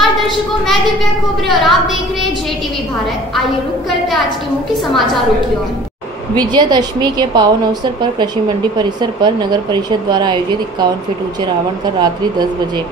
नमस्कार दर्शकों, मैं दिव्या खोबरे और आप देख रहे हैं जे टीवी भारत। आइए रुक करते आज के मुख्य समाचारों की ओर। विजयादशमी के पावन अवसर पर कृषि मंडी परिसर पर नगर परिषद द्वारा आयोजित इक्यावन फीट ऊँचे रावण का रात्रि 10 बजे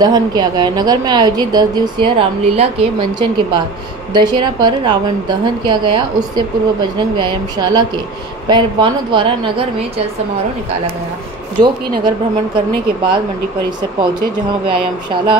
दहन किया गया। नगर में आयोजित 10 दिवसीय रामलीला के मंचन के बाद दशहरा पर रावण दहन किया गया। उससे पूर्व बजरंग व्यायामशाला के पहलवानों द्वारा नगर में चल समारोह निकाला गया। जो कि नगर भ्रमण करने के बाद मंडी परिसर पहुँचे, जहाँ व्यायामशाला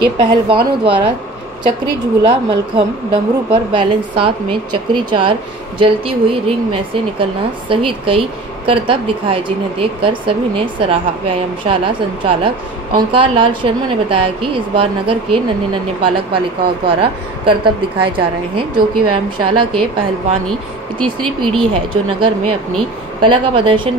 के पहलवानों द्वारा चक्री झूला मलखम डमरू पर बैलेंस साथ में चक्री चार जलती हुई रिंग में से निकलना सहित कई करतब दिखाए, जिन्हें देखकर सभी ने सराहा। व्यायामशाला संचालक ओंकार लाल शर्मा ने बताया कि इस बार नगर के नन्हे नन्हे बालक बालिकाओं द्वारा करतब दिखाए जा रहे हैं, जो कि व्यायामशाला के पहलवानी की तीसरी पीढ़ी है, जो नगर में अपनी कला का प्रदर्शन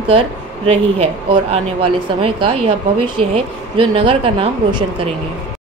कर रही है और आने वाले समय का यह भविष्य है जो नगर का नाम रोशन करेंगे।